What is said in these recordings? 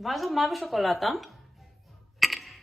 Βάζω μαύρη σοκολάτα.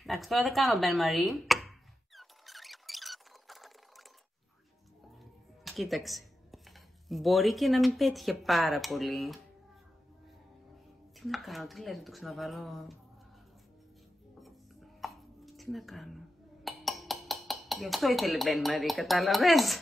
Εντάξει, τώρα δεν κάνω μπεν μαρί. Κοίταξε. Μπορεί και να μην πέτυχε πάρα πολύ. Τι να κάνω, τι λες, να το ξαναβάλω. Τι να κάνω. Γι' αυτό ήθελε μπεν μαρί, κατάλαβες;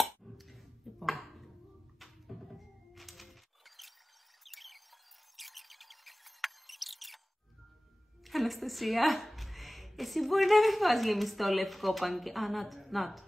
Αναστασία, εσύ μπορεί να μην φας γεμιστό λευκό πανκέ. Α, να το, να το.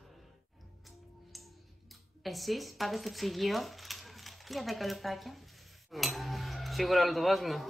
Εσείς πάτε στο ψυγείο για 10 λεπτάκια. Σίγουρα όλο το βάζουμε.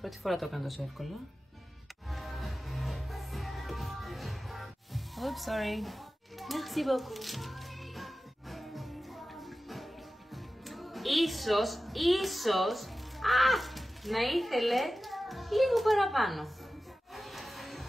Πρώτη φορά το έκανα τόσο εύκολα. Oops, sorry. Merci beaucoup. Ίσως, ίσως, α, να ήθελε λίγο παραπάνω.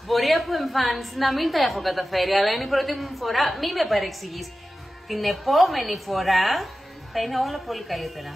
Μπορεί από εμφάνιση να μην τα έχω καταφέρει, αλλά είναι η πρώτη μου φορά. Μην με παρεξηγείς. Την επόμενη φορά θα είναι όλα πολύ καλύτερα.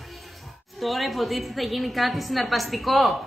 Τώρα υποτίθεται θα γίνει κάτι συναρπαστικό.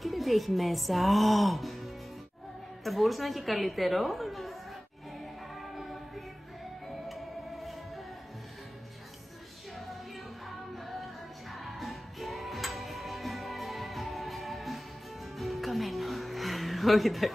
Κοίτα τι έχει μέσα. Θα μπορούσε να είναι και καλύτερο, αλλά... Όχι, εντάξει.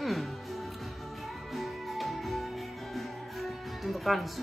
Μμμ. Να το κάνεις.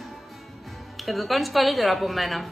Και θα το κάνεις καλύτερα από μένα.